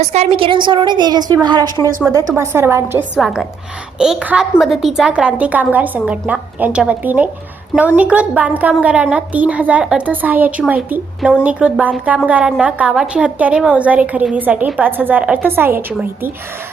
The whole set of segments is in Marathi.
नमस्कार मी किरण सोरोडे तेजस्वी महाराष्ट्र न्यूजमध्ये तुम्हा सर्वांचे स्वागत. एक हात मदतीचा क्रांती कामगार संघटना यांच्या वतीने नोंदणीकृत बांधकामगारांना तीन हजार अर्थसहाय्याची माहिती. नोंदणीकृत बांधकामगारांना कामाची हत्यारे व अवजारे खरेदीसाठी पाच हजार अर्थसहाय्याची माहिती.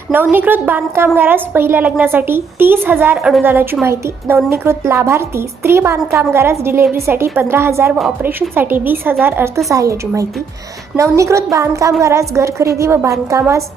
नोंदणीकृत बांधकामगारास पहिल्या लग्नासाठी तीस हजार अनुदानाची माहिती. नोंदणीकृत लाभार्थी स्त्री बांधकामगारास डिलेव्हरीसाठी पंधरा हजार व ऑपरेशनसाठी वीस हजार अर्थसहाय्याची माहिती. नोंदणीकृत बांधकामगारास घर खरेदी व बांधकामास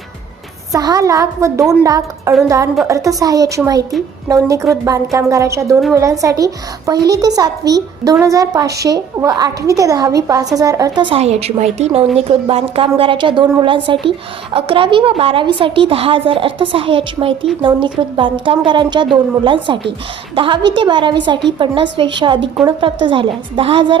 सहा लाख व दोन लाख अनुदान व अर्थसहाय्याची माहिती. नोंदणीकृत बांधकामगाराच्या दोन मुलांसाठी पहिली ते सातवी दोन हजार पाचशे व आठवी ते दहावी पाच हजार अर्थसहाय्याची माहिती. नोंदणीकृत बांधकामगाराच्या दोन मुलांसाठी अकरावी व बारावीसाठी दहा हजार अर्थसहाय्याची माहिती. नोंदणीकृत बांधकामगारांच्या दोन मुलांसाठी दहावी ते बारावीसाठी पन्नासपेक्षा अधिक गुणप्राप्त झाल्यास दहा हजार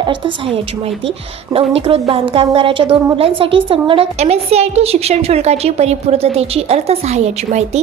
अर्थसहाय्याची माहिती. नोंदणीकृत बांधकामगाराच्या दोन मुलांसाठी संगणक M S C I T शिक्षण शुल्काची परिपूर्ततेची अर्थसहाय्याची माहिती.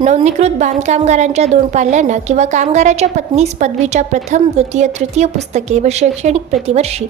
नोंदणीकृत बांधकामगारांच्या दोन पाल्यांना किंवा कामगाराच्या पत्नीस पदवीच्या प्रथम द्वितीय तृतीय पुस्तके व शैक्षणिक प्रतिवर्षी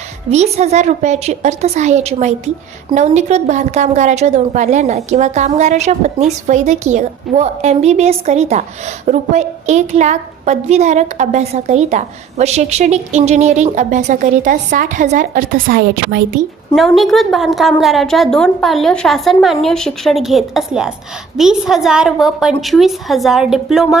वीस हजार रुपयाची अर्थसहाय्याची माहिती नोंदणीकृत बांधकामगाराच्या दोन पाल्यांना किंवा कामगाराच्या पत्नीस वैद्यकीय व एम बी बी एसकरिता रुपये एक लाख पदवीधारक अभ्यासाकरिता व शैक्षणिक इंजिनिअरिंग अभ्यासाकरिता साठ हजार अर्थसहाय्याची माहिती. नवनीकृत बांधकामगाराच्या दोन पाल्य शासनमान्य शिक्षण घेत असल्यास वीस हजार व पंचवीस हजार डिप्लोमा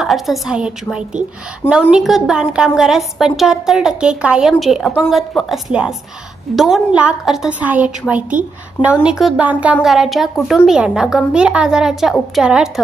अर्थसहाय्याची माहिती. नवनीकृत बांधकामगारास पंच्याहत्तर टक्के कायमचे अपंगत्व असल्यास दोन लाख अर्थसहाय्याची माहिती. नवनीकृत बांधकामगाराच्या कुटुंबियांना गंभीर आजाराच्या उपचारार्थ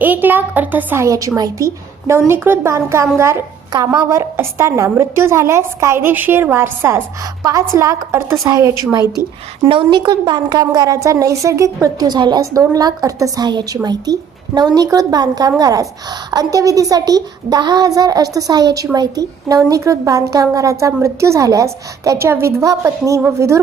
एक लाख अर्थसहाय्याची माहिती. नोंदणीकृत बांधकामगार कामावर असताना मृत्यू झाल्यास कायदेशीर वारसास पाच लाख अर्थसहाय्याची माहिती. नोंदणीकृत बांधकामगाराचा नैसर्गिक मृत्यू झाल्यास दोन लाख अर्थसहाय्याची माहिती. नोंदणीकृत बांधकामगारास अंत्यविधीसाठी दहा हजार अर्थसहाय्याची माहिती. नोंदणीकृत बांधकामगाराचा मृत्यू झाल्यास त्याच्या विधवा पत्नी व विधुर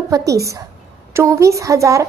पतीस चोवीस हजार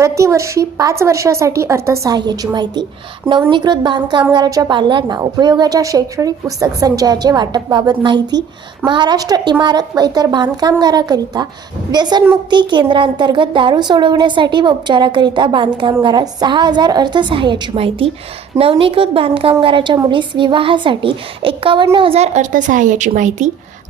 प्रतिवर्षी पाच वर्षासाठी अर्थसहाय्याची माहिती नवनीकृत बांधकामगाराच्या पाल्यांना उपयोगाच्या शैक्षणिक पुस्तक संचयाचे वाटपबाबत माहिती महाराष्ट्र इमारत व इतर बांधकामगाराकरिता व्यसनमुक्ती केंद्रांतर्गत दारू सोडवण्यासाठी व उपचाराकरिता बांधकामगारास सहा हजार अर्थसहाय्याची माहिती नवनीकृत बांधकामगाराच्या मुलीस विवाहासाठी एकावन्न हजार अर्थसहाय्याची माहिती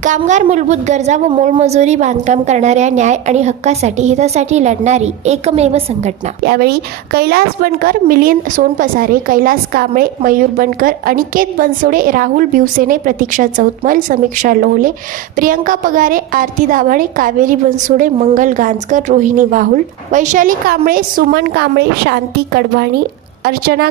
कामगार मूलभूत गरजा व मोलमजुरी बांधकाम करणाऱ्या न्याय आणि हक्कासाठी हितासाठी लढणारी एकमेव संघटना यावेळी कैलास बनकर मिलिंद सोनपसारे कैलास कांबळे मयूर बनकर अनिकेत बनसोडे राहुल भिवसेने प्रतीक्षा चौतमल समीक्षा लोहले प्रियंका पगारे आरती दाभाडे कावेरी बनसोडे मंगल गांजकर रोहिणी वाहुल वैशाली कांबळे सुमन कांबळे शांती कडभाणी अर्चना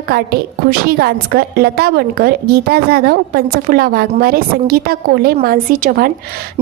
काटे खुशी गांजकर लता बनकर गीता जाधव पंचफुला वाघमारे संगीता कोल्हे मानसी चव्हाण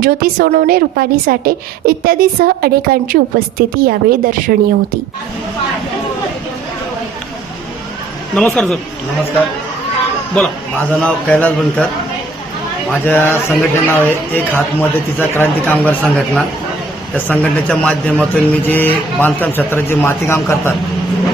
ज्योती सोनवणे रुपाली साठे इत्यादीसह अनेकांची उपस्थिती यावेळी दर्शनीय होती. नमस्कार सर. नमस्कार. बोला. माझं नाव कैलास बनकर. माझ्या संघटनेचं नाव आहे एक हात मदतीचा क्रांती कामगार संघटना. त्या संघटनेच्या माध्यमातून मी जे बांधकाम क्षेत्रात जे मातीकाम करतात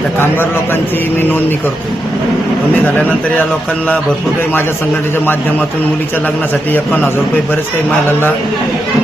त्या कामगार लोकांची मी नोंदणी करतो नोंदणी झाल्यानंतर या लोकांना भरपूर काही माझ्या संघटनेच्या माध्यमातून मुलीच्या लग्नासाठी एकावन्न हजार रुपये बरेच काही महिलांना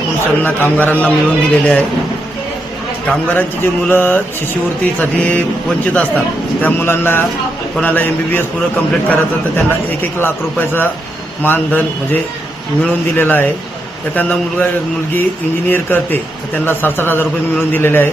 पुरुषांना कामगारांना मिळवून दिलेले आहे. कामगारांची जी मुलं शिष्यवृत्तीसाठी वंचित असतात त्या मुलांना कोणाला एम बी बी एस पुरं कंप्लीट करायचं तर त्यांना एक एक लाख रुपयाचा मानधन म्हणजे मिळून दिलेला आहे. एखादा मुलगा मुलगी इंजिनियर करते. तर त्यांना सात सात हजार रुपये मिळून दिलेले आहे.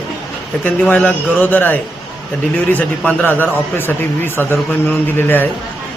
एखादी महिला गरोदर आहे. त्या डिलिव्हरीसाठी पंधरा हजार ऑपरेशनसाठी वीस हजार रुपये मिळून दिलेले आहे.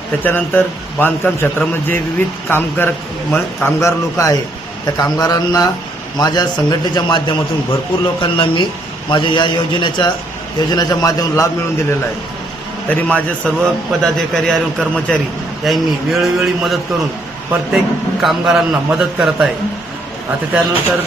त्याच्यानंतर बांधकाम क्षेत्रामध्ये जे विविध कामगार म कामगार लोक आहे त्या कामगारांना माझ्या संघटनेच्या माध्यमातून भरपूर लोकांना मी माझ्या या योजनेच्या योजनेच्या माध्यमातून लाभ मिळवून दिलेला आहे. तरी माझे सर्व पदाधिकारी आणि कर्मचारी यांनी वेळोवेळी मदत करून प्रत्येक कामगारांना मदत करत आहे. आता त्यानंतर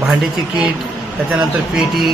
भांडीची किट त्याच्यानंतर पेटी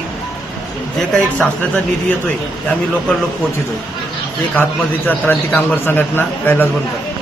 जे काही शासनाचा निधी येतोय ते आम्ही लोकल लोक पोहोचवतोय. एक हातमधीचा क्रांती कामगार संघटना कैलास बनकर.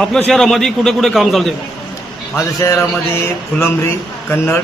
आपल्या शहरामध्ये कुठे कुठे काम चालते माझ्या शहरामध्ये फुलंब्री कन्नड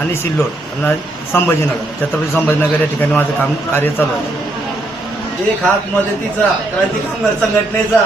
आणि सिल्लोड आणि संभाजीनगर छत्रपती संभाजीनगर या ठिकाणी माझं काम कार्य चालू आहे. एक हात मदतीचा क्रांती कामगार संघटनेचा.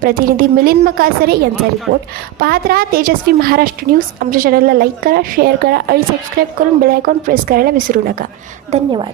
प्रतिनिधी मिलिंद मकासरे यांचा रिपोर्ट पाहत राहा तेजस्वी महाराष्ट्र न्यूज आमच्या चॅनलला लाईक करा शेअर करा आणि सबस्क्राईब करून बेलायकॉन प्रेस करायला विसरू नका. धन्यवाद.